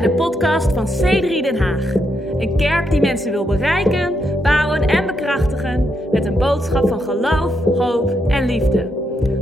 bij de podcast van C3 Den Haag. Een kerk die mensen wil bereiken, bouwen en bekrachtigen met een boodschap van geloof, hoop en liefde.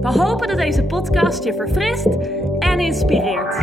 We hopen dat deze podcast je verfrist en inspireert.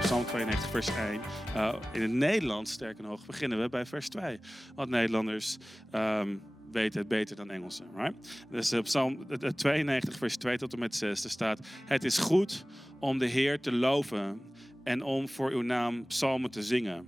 Psalm 92, vers 1. Uh, in het Nederlands, sterker nog, beginnen we bij vers 2. Want Nederlanders um, weten het beter dan Engelsen. Right? Dus op Psalm 92, vers 2 tot en met 6, er staat: Het is goed om de Heer te loven en om voor uw naam psalmen te zingen.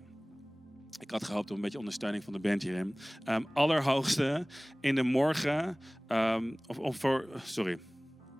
Ik had gehoopt op een beetje ondersteuning van de band hierin. Um, allerhoogste in de morgen, of, of voor, sorry,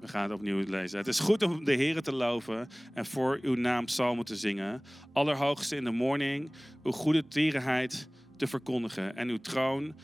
we gaan het opnieuw lezen. Het is goed om de Heer te loven en voor uw naam psalmen te zingen. Allerhoogste in de morning, uw goede tierenheid te verkondigen en uw troon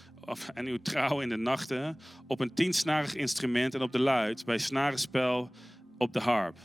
en uw trouw in de nachten op een tiensnarig instrument en op de luid bij snarenspel op de harp.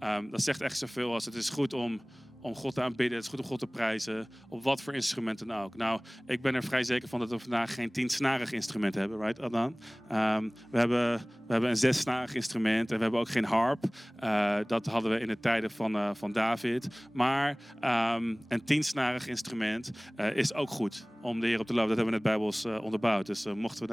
Um, dat zegt echt zoveel als het is goed om om God te aanbidden. Het is goed om God te prijzen. Op wat voor instrumenten dan ook. Nou, ik ben er vrij zeker van dat we vandaag geen tiensnarig instrument hebben, right, Adan? Um, we, hebben, we hebben een zessnarig instrument en we hebben ook geen harp. Uh, dat hadden we in de tijden van, uh, van David. Maar um, een tiensnarig instrument uh, is ook goed om de Heer op te lopen. Dat hebben we net bijbels uh, onderbouwd. Dus uh, mochten we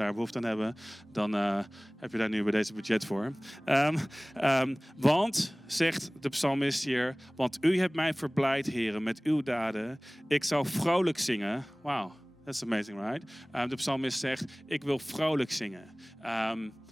daar behoefte aan hebben, dan uh, heb je daar nu bij deze budget voor. Um, um, want, zegt de psalmist hier, want u hebt mij verblijd, heren, met uw daden. Ik zou vrolijk zingen. Wauw, that's amazing, right? Um, de psalmist zegt, ik wil vrolijk zingen.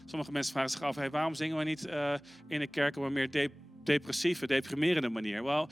sommige mensen vragen zich af, waarom zingen we niet in de kerk op een meer de depressieve, deprimerende manier? Wel,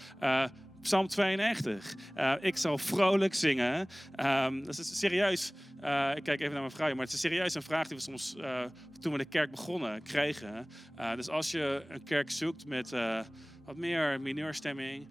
Psalm 92. Uh, ik zal vrolijk zingen. Um, dat is serieus. Uh, ik kijk even naar mijn vrouw, maar het is serieus een vraag die we soms uh, toen we de kerk begonnen kregen. dus als je een kerk zoekt met wat meer mineurstemming,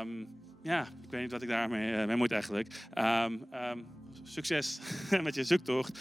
um, ja, ik weet niet wat ik daarmee mee moet eigenlijk. Um, succes met je zoektocht.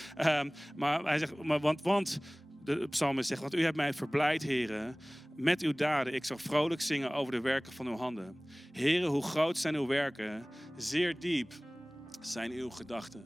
maar hij zegt, maar want, want de psalmist zegt, want u hebt mij verblijd, heren met uw daden. Ik zal vrolijk zingen over de werken van uw handen. Heren, hoe groot zijn uw werken? Zeer diep zijn uw gedachten.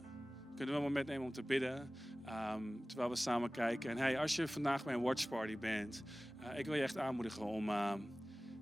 Kunnen we een moment nemen om te bidden, um, terwijl we samen kijken. En hey, als je vandaag bij een watchparty bent, uh, ik wil je echt aanmoedigen om uh,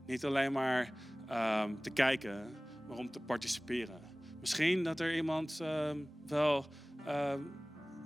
niet alleen maar um, te kijken, maar om te participeren. Misschien dat er iemand wel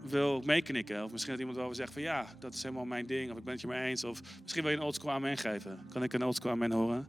wil meeknikken. Of misschien dat iemand wel zeggen van ja, dat is helemaal mijn ding. Of ik ben het je mee eens. Of misschien wil je een oldschool amen geven. Kan ik een oldschool amen horen?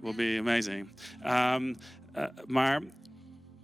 Will be amazing. Um, uh, maar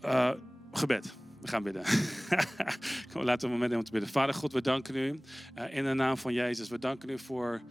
uh, gebed. We gaan bidden. Laten we een moment nemen te bidden. Vader God, we danken u uh, in de naam van Jezus. We danken u voor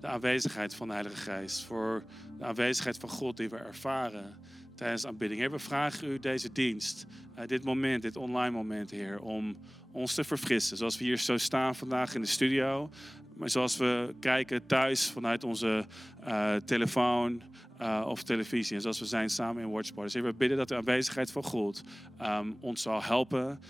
de aanwezigheid van de Heilige Geest. Voor de aanwezigheid van God die we ervaren tijdens aanbidding. Heer, we vragen u deze dienst, dit moment, dit online moment, Heer, om ons te verfrissen. Zoals we hier zo staan vandaag in de studio. Maar zoals we kijken thuis vanuit onze uh, telefoon uh, of televisie. En zoals we zijn samen in Watchparty. Dus we bidden dat de aanwezigheid van God um, ons zal helpen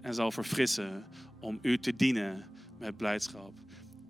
en zal verfrissen om u te dienen met blijdschap.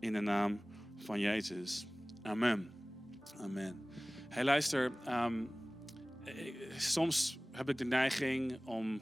In de naam van Jezus. Amen. Amen. Hey, luister. Um, soms heb ik de neiging om...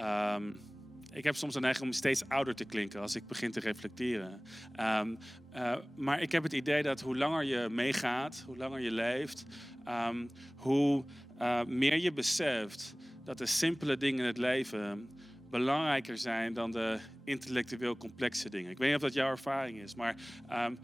Um, ik heb soms de neiging om steeds ouder te klinken als ik begin te reflecteren. Um, uh, maar ik heb het idee dat hoe langer je meegaat, hoe langer je leeft, um, hoe uh, meer je beseft dat de simpele dingen in het leven belangrijker zijn dan de intellectueel complexe dingen. Ik weet niet of dat jouw ervaring is, maar um,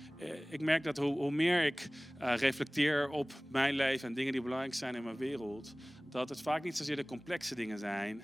ik merk dat hoe, hoe meer ik reflecteer op mijn leven en dingen die belangrijk zijn in mijn wereld, dat het vaak niet zozeer de complexe dingen zijn,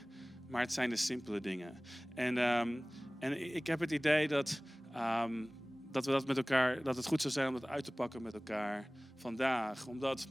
maar het zijn de simpele dingen. En, um, en ik heb het idee dat, um, dat we dat met elkaar, dat het goed zou zijn om dat uit te pakken met elkaar vandaag. Omdat,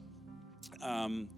um,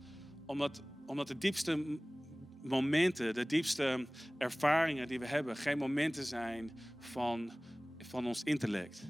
omdat, omdat de diepste momenten, de diepste ervaringen die we hebben, geen momenten zijn van, van ons intellect.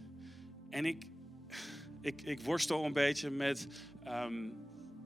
En ik, ik, ik worstel een beetje met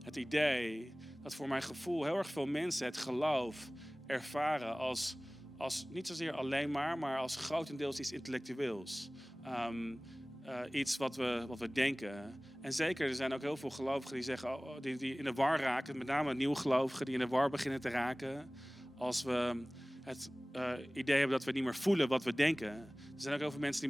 het idee dat voor mijn gevoel heel erg veel mensen het geloof ervaren als, als niet zozeer alleen maar, maar als grotendeels iets intellectueels. Um, uh, iets wat we, wat we denken. En zeker, er zijn ook heel veel gelovigen die, zeggen, oh, oh, die, die in de war raken, met name nieuwe gelovigen die in de war beginnen te raken. Als we het uh, idee hebben dat we niet meer voelen wat we denken. Er zijn ook heel veel mensen die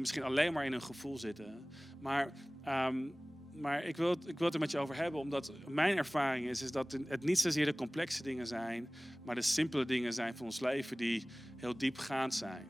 misschien alleen maar in hun gevoel zitten. Maar um, maar ik, wil ik wil het er met je over hebben, omdat mijn ervaring is, is dat het niet zozeer de complexe dingen zijn, maar de simpele dingen zijn van ons leven die heel diepgaand zijn.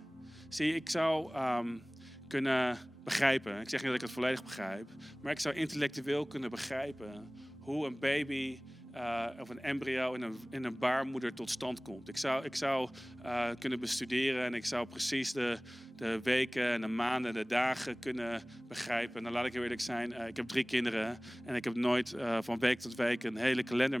Zie, ik zou ehm, kunnen begrijpen, ik zeg niet dat ik het volledig begrijp, maar ik zou intellectueel kunnen begrijpen hoe een baby uh, of een embryo in een, in een baarmoeder tot stand komt. Ik zou, ik zou uh, kunnen bestuderen en ik zou precies de, de weken en de maanden, de dagen kunnen begrijpen. En dan laat ik eerlijk zijn, uh, ik heb drie kinderen en ik heb nooit van week tot week een hele kalender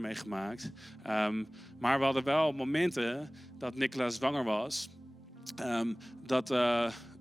meegemaakt. Um, maar we hadden wel momenten dat Nicola zwanger was, um, dat,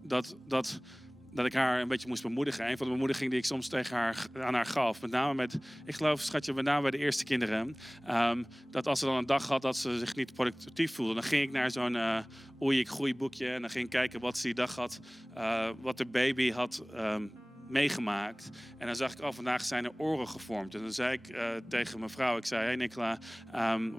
dat, dat dat ik haar een beetje moest bemoedigen. Een van de bemoedigingen die ik soms tegen haar, aan haar gaf. Met name met, ik geloof, schatje, met name bij de eerste kinderen. Um, dat als ze dan een dag had dat ze zich niet productief voelde, dan ging ik naar zo'n uh, oei, ik groei boekje. En dan ging ik kijken wat ze die dag had, uh, wat de baby had um, meegemaakt. En dan zag ik, oh, vandaag zijn er oren gevormd. En dan zei ik uh, tegen mijn vrouw, ik zei, hey Nicola, um,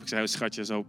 ik zei, hey, schatje, zo,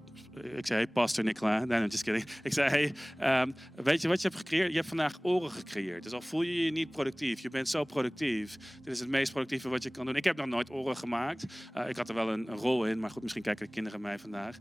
ik zei, hey pastor Nicola, nee, no, just kidding. Ik zei, hey, um, weet je wat je hebt gecreëerd? Je hebt vandaag oren gecreëerd. Dus al voel je je niet productief, je bent zo productief. Dit is het meest productieve wat je kan doen. Ik heb nog nooit oren gemaakt. Uh, ik had er wel een, een, rol in, maar goed, misschien kijken de kinderen mij vandaag.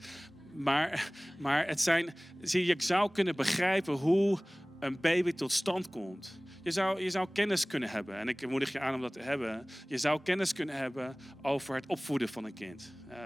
Maar, maar het zijn, zie je, ik zou kunnen begrijpen hoe een baby tot stand komt. Je zou, je zou kennis kunnen hebben, en ik moedig je aan om dat te hebben. Je zou kennis kunnen hebben over het opvoeden van een kind. Uh,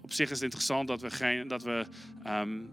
op zich is het interessant dat we, geen, dat we um,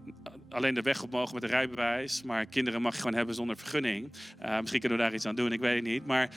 alleen de weg op mogen met een rijbewijs. Maar kinderen mag je gewoon hebben zonder vergunning. Uh, misschien kunnen we daar iets aan doen, ik weet het niet. Maar,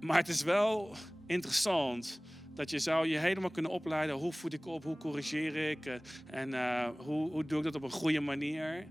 maar het is wel interessant dat je zou je helemaal kunnen opleiden. Hoe voed ik op? Hoe corrigeer ik? Uh, en hoe, hoe doe ik dat op een goede manier?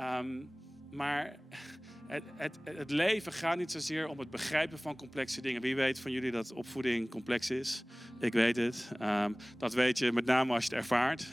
Um, maar het, het, het, leven gaat niet zozeer om het begrijpen van complexe dingen. Wie weet van jullie dat opvoeding complex is? Ik weet het. Um, dat weet je met name als je het ervaart.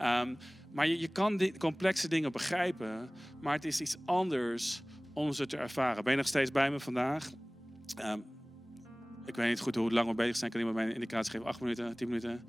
um, maar je, je, kan die complexe dingen begrijpen, maar het is iets anders om ze te ervaren. Ben je nog steeds bij me vandaag? Um, ik weet niet goed hoe lang we bezig zijn. Kan iemand mij een indicatie geven? Acht minuten, tien minuten?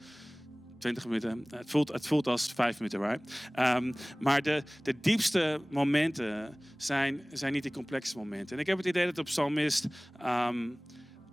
20 minuten. Het voelt, het voelt als vijf minuten, right? Um, maar de, de diepste momenten zijn, zijn niet die complexe momenten. En ik heb het idee dat de psalmist um,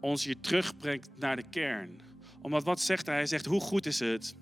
ons hier terugbrengt naar de kern. Omdat wat zegt hij? Hij zegt, hoe goed is het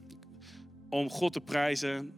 om God te prijzen,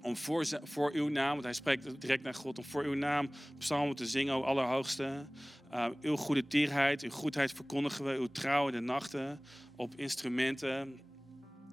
om voor, voor uw naam, want hij spreekt direct naar God, om voor uw naam psalmen te zingen, o Allerhoogste. Uh, uw goede tierheid, uw goedheid verkondigen we, uw trouw in de nachten op instrumenten.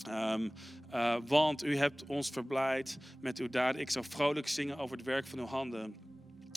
Um, uh, want u hebt ons verblijd met uw daden. Ik zal vrolijk zingen over het werk van uw handen.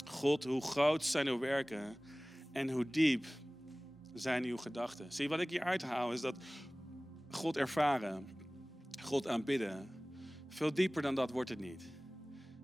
God, hoe groot zijn uw werken en hoe diep zijn uw gedachten. Zie, wat ik hier uithaal is dat God ervaren, God aanbidden, veel dieper dan dat wordt het niet.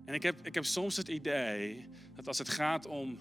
En ik heb, ik heb soms het idee dat als het gaat om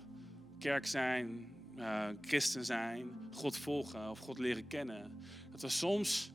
kerk zijn, uh, christen zijn, God volgen of God leren kennen, dat we soms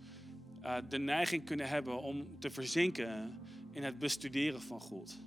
uh, de neiging kunnen hebben om te verzinken in het bestuderen van God.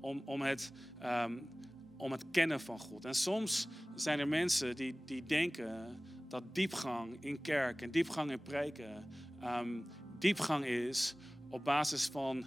Om, om, het, um, om het kennen van God. En soms zijn er mensen die, die denken dat diepgang in kerk en diepgang in preken um, diepgang is op basis van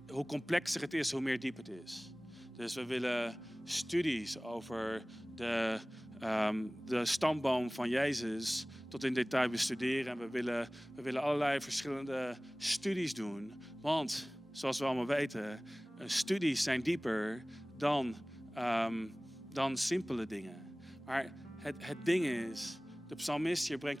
hoe complexer het is, hoe meer diep het is. Dus we willen studies over de, um, de stamboom van Jezus tot in detail bestuderen. En we willen, we willen allerlei verschillende studies doen. Want, zoals we allemaal weten, studies zijn dieper dan, um, dan simpele dingen. Maar het, het ding is, de psalmist hier brengt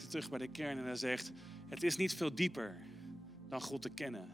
het terug bij de kern en hij zegt, het is niet veel dieper dan God te kennen.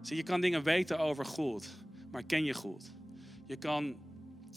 Zie, je kan dingen weten over God, maar ken je God? Je kan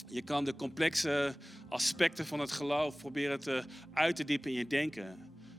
je kan de complexe aspecten van het geloof proberen te uit te diepen in je denken.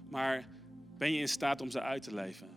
Maar ben je in staat om ze uit te leven?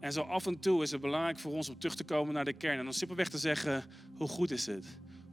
En zo af en toe is het belangrijk voor ons om terug te komen naar de kern. En dan simpelweg te zeggen, hoe goed is het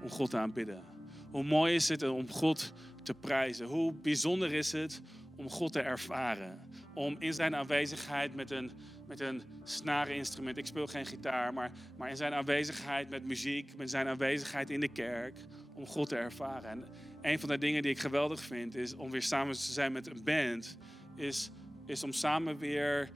om God te aanbidden? Hoe mooi is het om God te prijzen? Hoe bijzonder is het om God te ervaren? Om in zijn aanwezigheid met een, met een snareninstrument, ik speel geen gitaar, maar, maar in zijn aanwezigheid met muziek, met zijn aanwezigheid in de kerk, om God te ervaren. En een van de dingen die ik geweldig vind, is om weer samen te zijn met een band, is, is om samen weer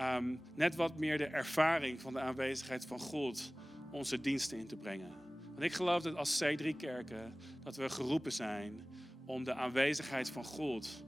um, net wat meer de ervaring van de aanwezigheid van God onze diensten in te brengen. Want ik geloof dat als C3-kerken, dat we geroepen zijn om de aanwezigheid van God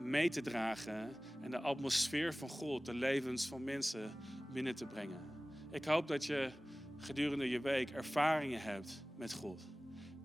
mee te dragen en de atmosfeer van God, de levens van mensen binnen te brengen. Ik hoop dat je gedurende je week ervaringen hebt met God.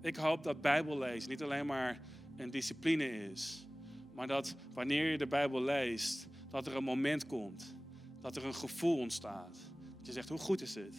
Ik hoop dat Bijbellezen niet alleen maar een discipline is, maar dat wanneer je de Bijbel leest, dat er een moment komt, dat er een gevoel ontstaat. Dat je zegt, hoe goed is het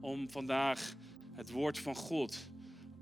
om vandaag het woord van God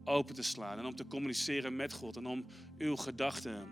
open te slaan en om te communiceren met God en om uw gedachten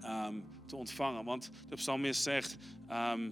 ehm, te ontvangen. Want de psalmist zegt, ehm,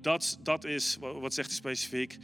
dat, dat is, wat zegt hij specifiek,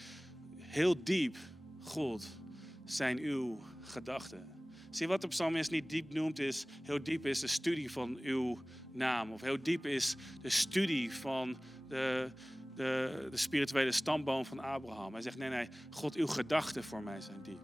heel diep, God, zijn uw gedachten. Zie, wat de psalmist niet diep noemt, is heel diep is de studie van uw naam. Of heel diep is de studie van de, de, de spirituele stamboom van Abraham. Hij zegt, nee, nee, God, uw gedachten voor mij zijn diep.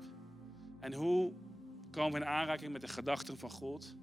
En hoe komen we in aanraking met de gedachten van God?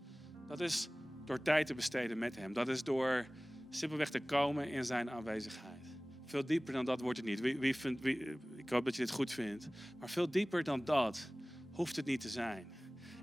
Dat is door tijd te besteden met Hem. Dat is door simpelweg te komen in Zijn aanwezigheid. Veel dieper dan dat wordt het niet. Wie, wie vindt, ik hoop dat je dit goed vindt. Maar veel dieper dan dat hoeft het niet te zijn.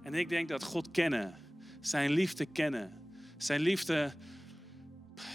En ik denk dat God kennen, Zijn liefde kennen, Zijn liefde,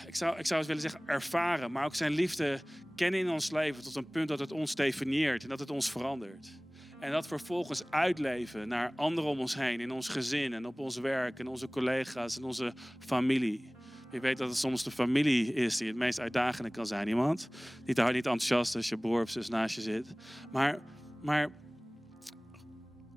ik zou, ik zou eens willen zeggen ervaren, maar ook Zijn liefde kennen in ons leven tot een punt dat het ons definieert en dat het ons verandert. En dat vervolgens uitleven naar anderen om ons heen, in ons gezin en op ons werk en onze collega's en onze familie. Je weet dat het soms de familie is die het meest uitdagende kan zijn. Iemand niet, niet enthousiast als je broer naast je zit. Maar, maar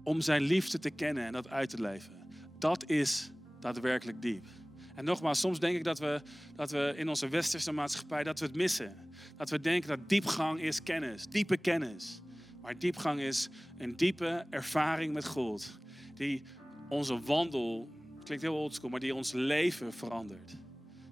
om zijn liefde te kennen en dat uit te leven. Dat is daadwerkelijk diep. En nogmaals, soms denk ik dat we, dat we in onze westerse maatschappij dat we het missen. Dat we denken dat diepgang is kennis, diepe kennis. Maar diepgang is een diepe ervaring met God. Die onze wandel, klinkt heel oldschool, maar die ons leven verandert.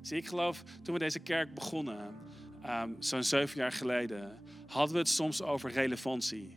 Zie, ik geloof, toen we deze kerk begonnen, um, zo'n zeven jaar geleden, hadden we het soms over relevantie.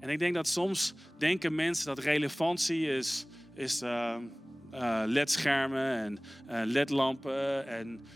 En ik denk dat soms denken mensen dat relevantie is, is uh, uh, ledschermen en uh, ledlampen en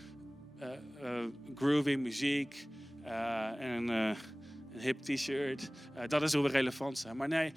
groovy muziek en een hip t-shirt. dat is hoe we relevant zijn. Maar nee,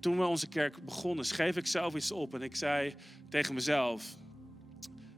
toen we onze kerk begonnen, schreef ik zelf iets op en ik zei tegen mezelf,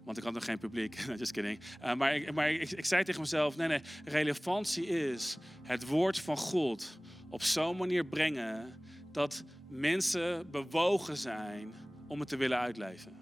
want ik had nog geen publiek, just kidding. Uh, maar ik, maar ik, ik, zei tegen mezelf, nee, nee, relevantie is het woord van God op zo'n manier brengen dat mensen bewogen zijn om het te willen uitleven.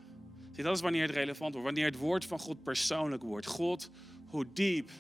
Zie, dat is wanneer het relevant wordt, wanneer het woord van God persoonlijk wordt. God, hoe diep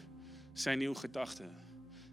zijn uw gedachten?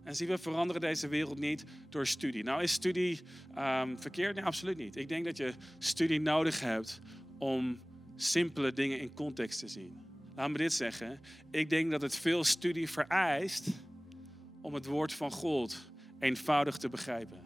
En zie, we veranderen deze wereld niet door studie. Nou, is studie um, verkeerd? Nee, absoluut niet. Ik denk dat je studie nodig hebt om simpele dingen in context te zien. Laat me dit zeggen. Ik denk dat het veel studie vereist om het woord van God eenvoudig te begrijpen.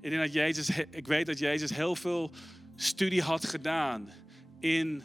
Ik, denk dat Jezus, ik weet dat Jezus heel veel studie had gedaan in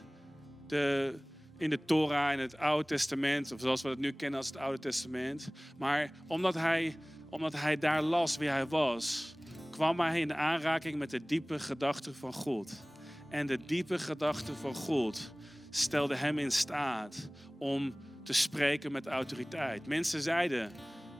de, in de Torah, in het Oude Testament, of zoals we het nu kennen als het Oude Testament. Maar omdat hij, omdat hij daar las wie hij was, kwam hij in aanraking met de diepe gedachten van God. En de diepe gedachten van God stelde hem in staat om te spreken met autoriteit. Mensen zeiden: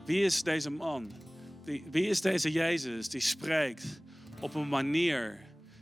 Wie is deze man? Wie is deze Jezus die spreekt op een manier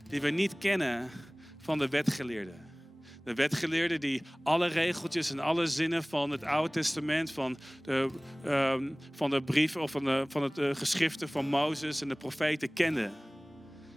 die we niet kennen van de wetgeleerden? De wetgeleerden die alle regeltjes en alle zinnen van het Oude Testament, van de, um, van de brieven of van, de, van het uh, geschriften van Mozes en de profeten kenden.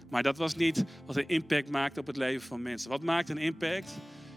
Maar dat was niet wat een impact maakte op het leven van mensen. Wat maakt een impact?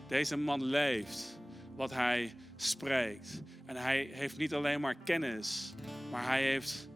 Deze man leeft wat hij spreekt. En hij heeft niet alleen maar kennis, maar hij heeft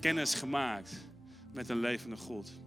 kennis gemaakt met een levende God.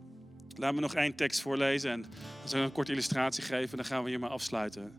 Laat me nog één tekst voorlezen en dan zal ik een korte illustratie geven. Dan gaan we hier maar afsluiten.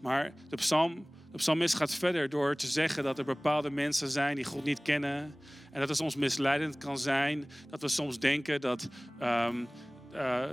Maar de, psalm, de psalmist gaat verder door te zeggen dat er bepaalde mensen zijn die God niet kennen. En dat het soms misleidend kan zijn. Dat we soms denken dat um, uh,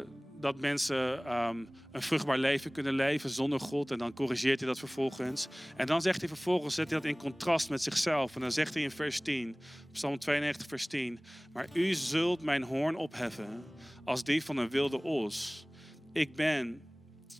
dat mensen um, een vruchtbaar leven kunnen leven zonder God. En dan corrigeert hij dat vervolgens. En dan zegt hij vervolgens, zet hij dat in contrast met zichzelf. En dan zegt hij in vers 10, Psalm 92, vers 10. Maar u zult mijn hoorn opheffen als die van een wilde os. Ik ben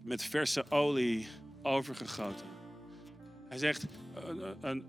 met verse olie overgegoten. Hij zegt, een, een,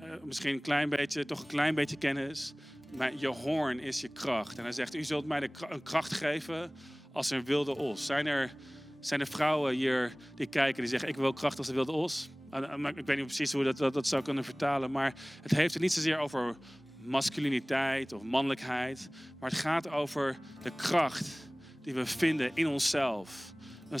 een, misschien een klein beetje, toch een klein beetje kennis. Maar je hoorn is je kracht. En hij zegt, u zult mij een kracht geven als een wilde os. Zijn er, zijn er vrouwen hier die kijken die zeggen, ik wil kracht als een wilde os? Uh, maar ik weet niet precies hoe dat, dat, dat zou kunnen vertalen. Maar het heeft het niet zozeer over masculiniteit of mannelijkheid. Maar het gaat over de kracht die we vinden in onszelf. Een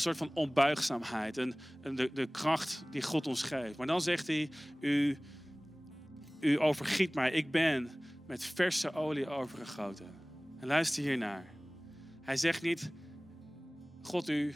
soort van onbuigzaamheid. En, de, de kracht die God ons geeft. Maar dan zegt hij, u, u overgiet mij. Ik ben met verse olie overgegoten. En luister hiernaar. Hij zegt niet, God u,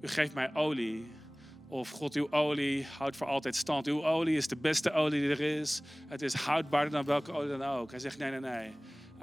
u geeft mij olie. Of God, uw olie houdt voor altijd stand. Uw olie is de beste olie die er is. Het is houdbaarder dan welke olie dan ook. Hij zegt, nee, nee, nee.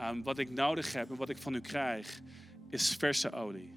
Um, wat ik nodig heb en wat ik van u krijg, is verse olie.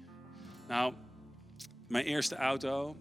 Nou, mijn eerste auto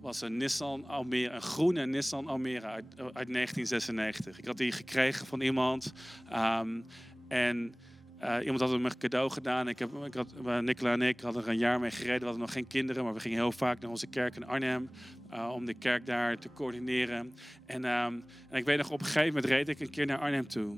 was een Nissan Almere, een groene Nissan Almere uit, uit 1996. Ik had die gekregen van iemand. Um, en uh, iemand had hem een cadeau gedaan. Ik heb, ik had, Nicola en ik hadden er een jaar mee gereden. We hadden nog geen kinderen, maar we gingen heel vaak naar onze kerk in Arnhem. Uh, om de kerk daar te coördineren. En, um, en, ik weet nog, op een gegeven moment reed ik een keer naar Arnhem toe.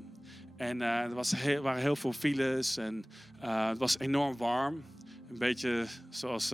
En er was heel, waren heel veel files en het was enorm warm. Een beetje zoals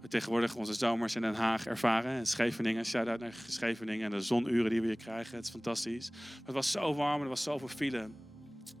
we tegenwoordig onze zomers in Den Haag ervaren. En Scheveningen, shout-out naar Scheveningen en de zonuren die we hier krijgen. Het is fantastisch. Maar het was zo warm en er was zoveel file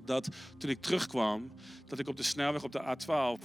dat toen ik terugkwam, dat ik op de snelweg op de A12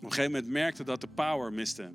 op een gegeven moment merkte dat de power miste.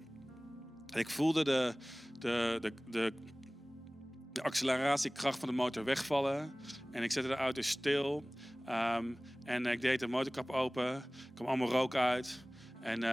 Ik voelde de, de, de, de, de acceleratiekracht van de motor wegvallen. En ik zette de auto stil. Um, en ik deed de motorkap open. Er kwam allemaal rook uit. En, uh,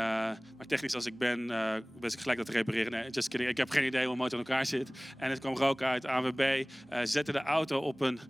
maar technisch als ik ben, uh, wist ik gelijk dat te repareren. Nee, just kidding. Ik heb geen idee hoe een motor in elkaar zit. En het kwam rook uit. ANWB uh, zette de auto op een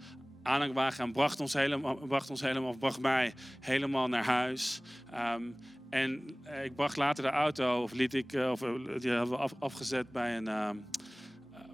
aanhangwagen en bracht ons helemaal, bracht ons helemaal, bracht mij helemaal naar huis. Um, en uh, ik bracht later de auto, of liet ik, uh, of die hadden we af, afgezet bij een, uh,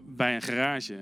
bij een garage.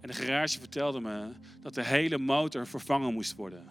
En de garage vertelde me dat de hele motor vervangen moest worden.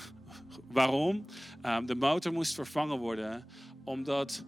Waarom? Um, de motor moest vervangen worden omdat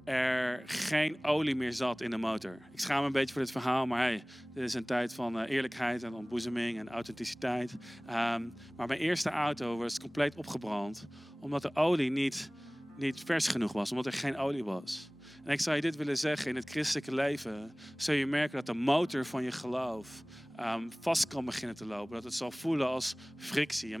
er geen olie meer zat in de motor. Ik schaam me een beetje voor dit verhaal, maar hey, dit is een tijd van uh, eerlijkheid en ontboezeming en authenticiteit. Um, maar mijn eerste auto was compleet opgebrand, omdat de olie niet, niet vers genoeg was, omdat er geen olie was. En ik zou je dit willen zeggen, in het christelijke leven zul je merken dat de motor van je geloof um, vast kan beginnen te lopen. Dat het zal voelen als frictie. En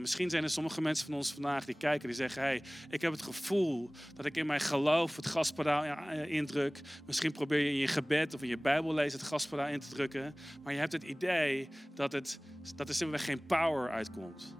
misschien zijn er sommige mensen van ons vandaag die kijken, die zeggen, hey, ik heb het gevoel dat ik in mijn geloof het gaspedaal eh, indruk. Misschien probeer je in je gebed of in je Bijbel lezen het gaspedaal in te drukken. Maar je hebt het idee dat, het, dat er simpelweg geen power uitkomt.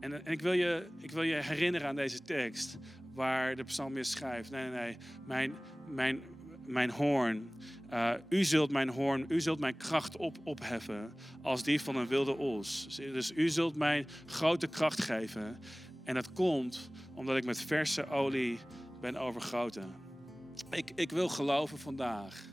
En, en ik, wil je, ik wil je herinneren aan deze tekst waar de psalmist schrijft. Nee, nee, nee. Mijn, mijn, mijn hoorn. Uh, u zult mijn hoorn, u zult mijn kracht op, opheffen als die van een wilde os. Dus u zult mij grote kracht geven. En dat komt omdat ik met verse olie ben overgoten. Ik, ik wil geloven vandaag,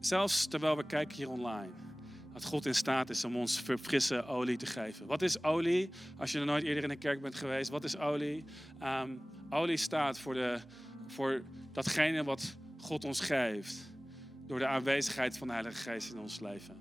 zelfs terwijl we kijken hier online, dat God in staat is om ons frisse olie te geven. Wat is olie? Als je nog nooit eerder in een kerk bent geweest, wat is olie? Um, olie staat voor, de, voor datgene wat God ons geeft door de aanwezigheid van de Heilige Geest in ons leven.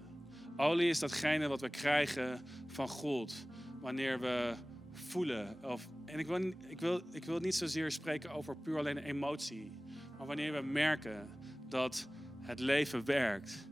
Olie is datgene wat we krijgen van God wanneer we voelen. Of, en ik wil, ik, wil, ik wil niet zozeer spreken over puur alleen een emotie, maar wanneer we merken dat het leven werkt.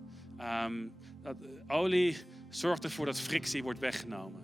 Um, dat, olie zorgt ervoor dat frictie wordt weggenomen.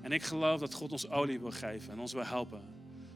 En ik geloof dat God ons olie wil geven en ons wil helpen.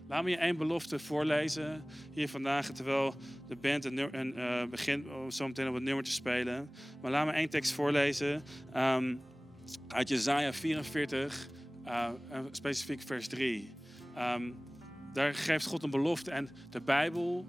Laat me je één belofte voorlezen hier vandaag, terwijl de band een, een, uh, begint zo meteen op het nummer te spelen. Maar laat me één tekst voorlezen um, uit Jezaja 44, uh, specifiek vers 3. Um, ehm, daar geeft God een belofte en de Bijbel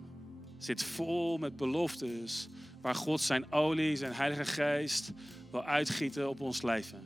zit vol met beloftes waar God zijn olie, zijn heilige geest wil uitgieten op ons leven.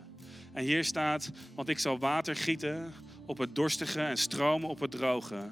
En hier staat, want ik zal water gieten op het dorstige en stromen op het droge.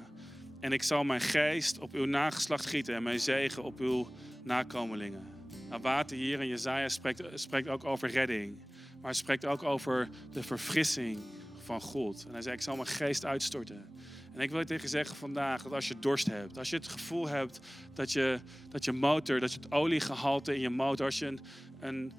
En ik zal mijn geest op uw nageslacht gieten en mijn zegen op uw nakomelingen. Nou, water hier in Jezaja spreekt, spreekt ook over redding. Maar het spreekt ook over de verfrissing van God. En hij zei, ik zal mijn geest uitstorten. En ik wil je tegen zeggen vandaag dat als je dorst hebt, als je het gevoel hebt dat je, dat je motor, dat je het oliegehalte in je motor, als je een, een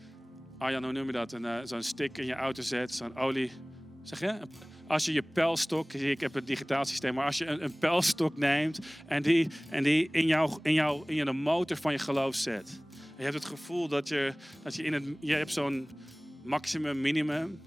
Arjan, hoe noem je dat, een, uh, zo'n stick in je auto zet, zo'n olie, zeg je? Als je je pijlstok, ik heb het digitaal systeem, maar als je een, een pijlstok neemt en die, en die in, jou, in, jou, in de motor van je geloof zet. je hebt het gevoel dat je, dat je in het, je hebt zo'n maximum, minimum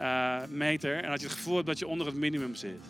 uh, meter. En als je het gevoel hebt dat je onder het minimum zit,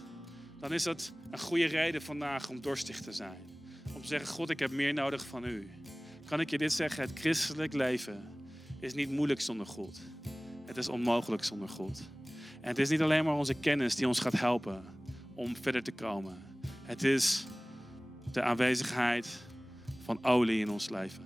dan is dat een goede reden vandaag om dorstig te zijn. Om te zeggen, God, ik heb meer nodig van u. Kan ik je dit zeggen? Het christelijk leven is niet moeilijk zonder God. Het is onmogelijk zonder God. En het is niet alleen maar onze kennis die ons gaat helpen om verder te komen. Het is de aanwezigheid van olie in ons leven.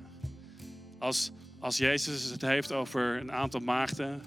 Als, als Jezus het heeft over een aantal maagden.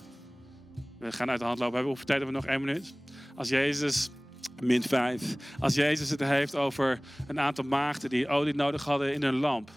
We gaan uit de hand lopen. Hoeveel tijd hebben we nog? één minuut. Als Jezus, min vijf. Als Jezus het heeft over een aantal maagden die olie nodig hadden in hun lamp.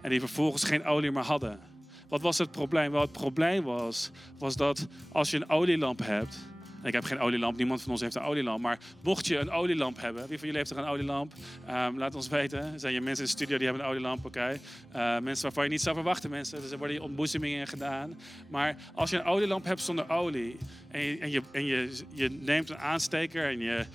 En die vervolgens geen olie meer hadden. Wat was het probleem? Wel, het probleem was, was dat als je een olielamp hebt, ik heb geen olielamp, niemand van ons heeft een olielamp. Maar mocht je een olielamp hebben, wie van jullie heeft er een olielamp? Um, laat ons weten. Zijn je mensen in de studio die hebben een olielamp? Oké. Uh, mensen waarvan je niet zou verwachten, mensen. Dus er worden ontboezemingen gedaan. Maar als je een olielamp hebt zonder olie en je, en je, en je, je neemt een aansteker en je,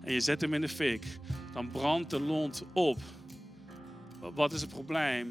en je zet hem in de fik, dan brandt de lont op. Wat is het probleem?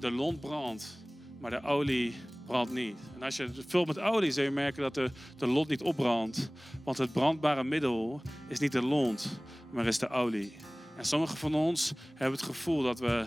De lont brandt, maar de olie brandt niet. En als je het vult met olie, zul je merken dat de, de lont niet opbrandt. Want het brandbare middel is niet de lont, maar is de olie. En sommigen van ons hebben het gevoel dat, we,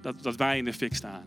dat, dat wij in de fik staan.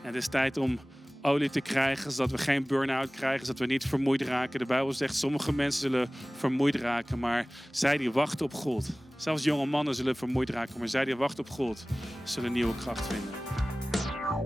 En het is tijd om olie te krijgen, zodat we geen burn-out krijgen, zodat we niet vermoeid raken. De Bijbel zegt, sommige mensen zullen vermoeid raken, maar zij die wachten op God. Zelfs jonge mannen zullen vermoeid raken, maar zij die wachten op God, zullen nieuwe kracht vinden.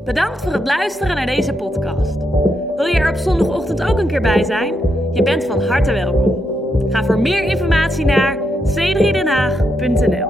Bedankt voor het luisteren naar deze podcast. Wil je er op zondagochtend ook een keer bij zijn? Je bent van harte welkom. Ga voor meer informatie naar c3denhaag.nl